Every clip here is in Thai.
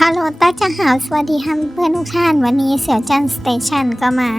ฮัลโหลตาจังหาวสวัสดีค่ะเพื่อนทุกท่านวันนี้เสี่ยวจันสเตชันก็มา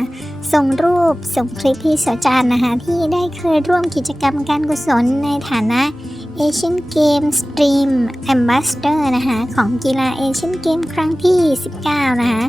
ส่งรูปส่งคลิปที่เสี่ยวจันนะคะ ที่ได้เคยร่วมกิจกรรมการกุศลในฐานะ Asian Games Stream Ambassador นะคะ ของกีฬา Asian Games ครั้งที่ 19 นะคะ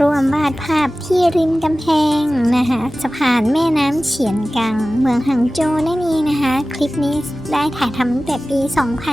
ร่วมวาดภาพที่ริมกำแพงนะคะสะพานแม่น้ำเฉียนกัง เมืองหังโจนั่นเองนะคะ คลิปนี้ได้ถ่ายทำตั้งแต่ปี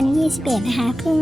2021 นะคะเพิ่ง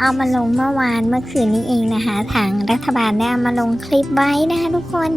เอามาลงเมื่อวานเมื่อคืนนี้เองนะคะ ทางรัฐบาลได้เอามาลงคลิปไว้นะคะทุกคน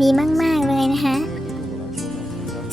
ดีมาก ๆ เลยนะคะ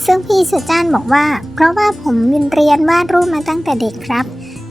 ซึ่งพี่สุจ้านบอกว่า เพราะว่าผมเรียนวาดรูปมาตั้งแต่เด็กครับ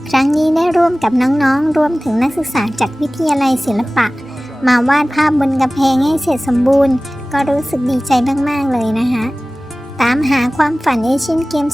ครั้งนี้ได้ร่วมกับน้องๆ รวมถึงนักศึกษาจากวิทยาลัยศิลปะ มาวาดภาพบนกระแพงให้เสร็จสมบูรณ์ ก็รู้สึกดีใจมาก ๆ เลยนะคะ ตามหาความฝันเอเชียนเกม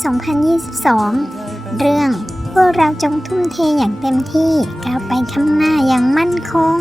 2022 เรื่อง พวกเราจงทุ่มเทอย่างเต็มที่ก้าวไปข้างหน้าอย่างมั่นคง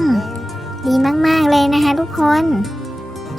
ดีมาก ๆ เลยนะคะทุกคน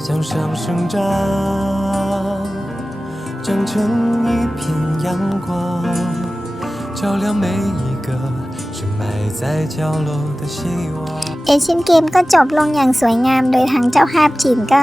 向上生长，长成一片阳光，照亮每一个深埋在角落的希望。 เอเชียนเกมก็จบลงอย่างสวยงามโดยทางเจ้าภาพจีนก็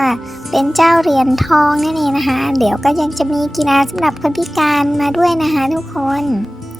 เป็นเจ้าเหรียญทองนั่นเองนะคะ เดี๋ยวก็ยังจะมีกีฬาสำหรับคนพิการมาด้วยนะคะทุกคน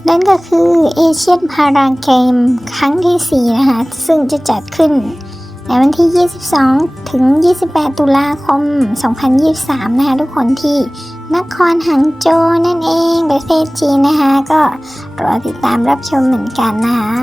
นั่นก็คือเอเชียนพาราเกมครั้งที่ 4 นะคะ ซึ่งจะจัดขึ้น ในวันที่ 22 ถึง 28 ตุลาคม 2023 นะคะทุกคนที่นครหังโจวนั่นเองประเทศจีนนะคะ ก็รอติดตามรับชมเหมือนกันนะคะ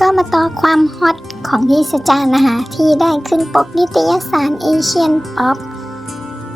ก็มาต่อความฮอตของพี่สจานนะคะที่ได้ขึ้นปกนิตยสารเอเชียนป๊อป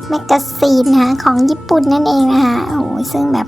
แมกกาซีนนะคะของญี่ปุ่นนั่นเองนะคะโอ้โหซึ่งแบบ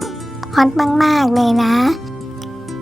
ฮอตมาก ๆ เลยนะ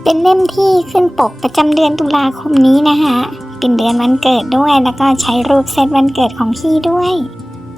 เป็นเล่มที่ขึ้นปกประจำเดือนตุลาคมนี้นะคะเป็นเดือนวันเกิดด้วย แล้วก็ใช้รูปเซตวันเกิดของพี่ด้วย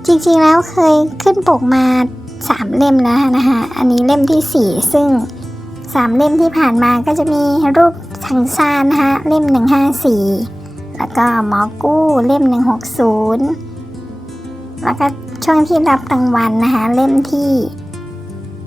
จริงๆแล้วเคยขึ้นปกมาสามเล่มแล้วนะคะอันนี้เล่มที่สี่ซึ่งสามเล่มที่ผ่านมาก็จะมีรูปทังซานนะคะเล่ม154แล้วก็หมอกู้เล่ม160แล้วก็ช่วงที่รับรางวัลนะคะเล่มที่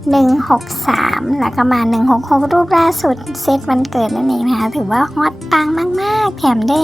163 แล้วก็มา 166 รูปล่าสุดเซตวันเกิดนั่นเองนะคะ ถือว่าฮอตปังมาก ๆ แถมได้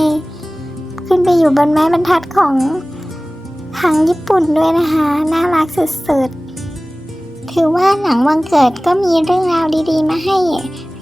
ขึ้นไปอยู่บนไม้บรรทัดของทางญี่ปุ่นด้วยนะคะ น่ารักสุด ๆ ถือว่าหนังวันเกิดก็มีเรื่องราวดี ๆ มาให้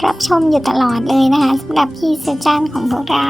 รับชมอยู่ตลอดเลยนะคะสำหรับพี่เซจันของพวกเรา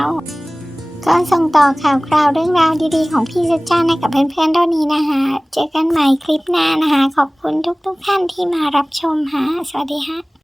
ก็ส่งต่อข่าวคราวเรื่องราวดีๆของพี่เซจันให้กับเพื่อนๆเท่านี้นะคะ เจอกันใหม่คลิปหน้านะคะ ขอบคุณทุกๆท่านที่มารับชมฮะสวัสดีฮะ